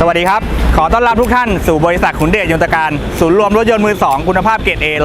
สวัสดีครับ ขอต้อนรับทุกท่านสู่บริษัทขุนเดชยนตการ ศูนย์รวมรถยนต์มือ2คุณภาพเกรด A 100%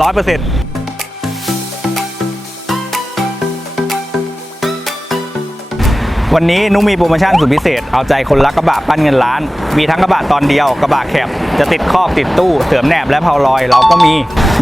วันนี้นุ้มีโปรโมชั่นสุดพิเศษ เอาใจคนรักกระบะปั้นเงินล้าน มีทั้งกระบะตอนเดียวกระบะแคบจะติดคอกติดตู้เสริมแหนบและเพาลอย เราก็มี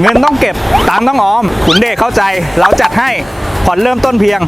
เงินต้องเก็บตังต้องออม ขุนเดชเข้าใจ เราจัดให้ผ่อนเริ่มต้นเพียง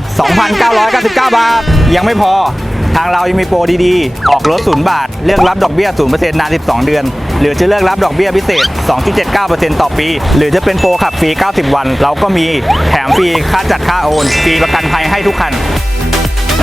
2,999 บาท ยังไม่พอ ทางเรายังมีโปรดีๆ ออกรถศูนย์บาท เลือกรับดอกเบี้ย0%นาน 12 เดือน หรือจะเลือกรับดอกเบี้ยพิเศษ 2.79%ต่อปี หรือจะเป็นโปรขับฟรี 90 วัน เราก็มีแถมฟรีค่าจัดค่าโอนฟรีประกันภัยให้ทุกคัน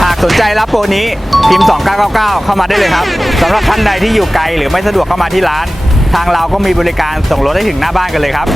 หากสนใจรับโปรนี้พิมพ์ 2999 เข้ามาได้เลยครับสำหรับท่านใดที่อยู่ไกลหรือไม่สะดวกเข้ามาที่ร้าน ทางเราก็มีบริการส่งรถให้ถึงหน้าบ้านกันเลยครับ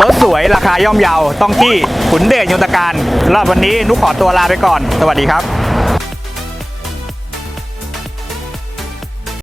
รถสวยราคาย่อมเยาต้องที่ขุนเดชยนตการสำหรับวันนี้นุกขอตัวลาไปก่อน สวัสดีครับ